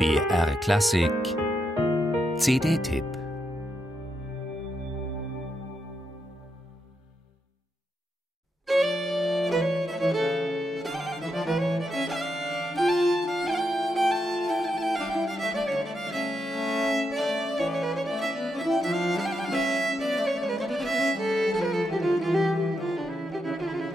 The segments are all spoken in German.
BR Klassik. CD-Tipp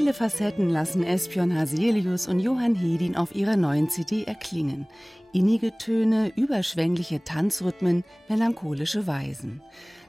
Viele Facetten lassen Espion Haselius und Johann Hedin auf ihrer neuen CD erklingen. Innige Töne, überschwängliche Tanzrhythmen, melancholische Weisen.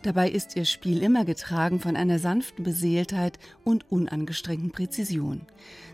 Dabei ist ihr Spiel immer getragen von einer sanften Beseeltheit und unangestrengten Präzision.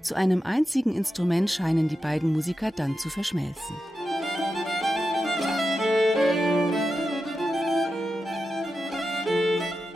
Zu einem einzigen Instrument scheinen die beiden Musiker dann zu verschmelzen.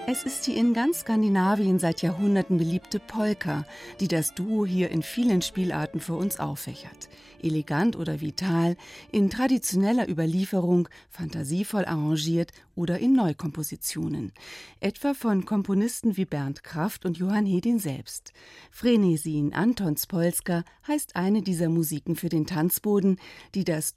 Es ist die in ganz Skandinavien seit Jahrhunderten beliebte Polka, die das Duo hier in vielen Spielarten für uns auffächert. Elegant oder vital, in traditioneller Überlieferung, fantasievoll arrangiert oder in Neukompositionen. Etwa von Komponisten wie Bernd Kraft und Johann Hedin selbst. Frenesin Antons Polska heißt eine dieser Musiken für den Tanzboden, die das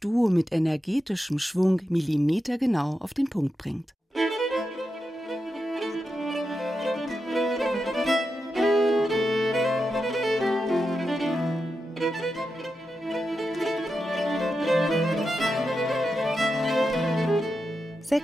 Duo mit energetischem Schwung millimetergenau auf den Punkt bringt.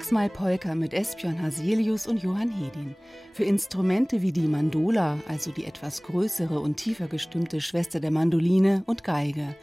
Sechsmal Polka mit Espion Haselius und Johann Hedin. Für Instrumente wie die Mandola, also die etwas größere und tiefer gestimmte Schwester der Mandoline und Geige.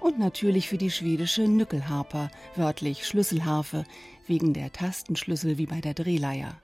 Und natürlich für die schwedische Nückelharper, wörtlich Schlüsselharfe, wegen der Tastenschlüssel wie bei der Drehleier.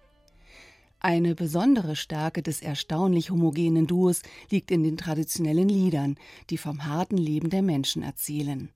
Eine besondere Stärke des erstaunlich homogenen Duos liegt in den traditionellen Liedern, die vom harten Leben der Menschen erzählen.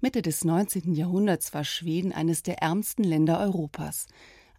Mitte des 19. Jahrhunderts war Schweden eines der ärmsten Länder Europas.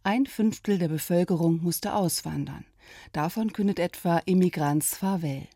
Ein Fünftel der Bevölkerung musste auswandern. Davon kündet etwa Emigrants Farvel.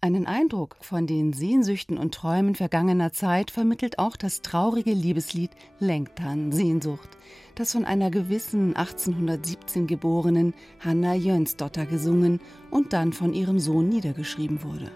Einen Eindruck von den Sehnsüchten und Träumen vergangener Zeit vermittelt auch das traurige Liebeslied Lenktan Sehnsucht, das von einer gewissen 1817 geborenen Hanna Jönsdotter gesungen und dann von ihrem Sohn niedergeschrieben wurde.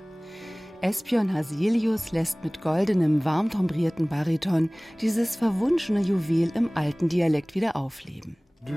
Espion Haselius lässt mit goldenem, warm timbrierten Bariton dieses verwunschene Juwel im alten Dialekt wieder aufleben. Du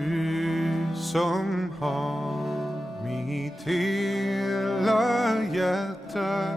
har mitt hela hjärta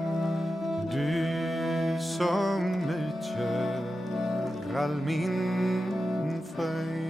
Du som utgör all min fröjd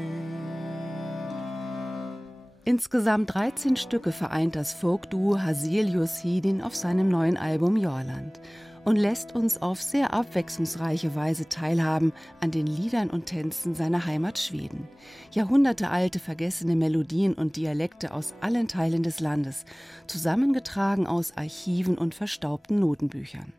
Insgesamt 13 Stücke vereint das Folk-Duo Haselius Hedin auf seinem neuen Album Jorland und lässt uns auf sehr abwechslungsreiche Weise teilhaben an den Liedern und Tänzen seiner Heimat Schweden. Jahrhundertealte vergessene Melodien und Dialekte aus allen Teilen des Landes, zusammengetragen aus Archiven und verstaubten Notenbüchern.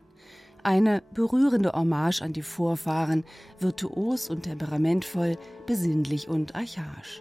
Eine berührende Hommage an die Vorfahren, virtuos und temperamentvoll, besinnlich und archaisch.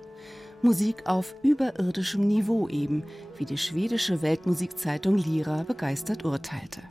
Musik auf überirdischem Niveau eben, wie die schwedische Weltmusikzeitung Lira begeistert urteilte.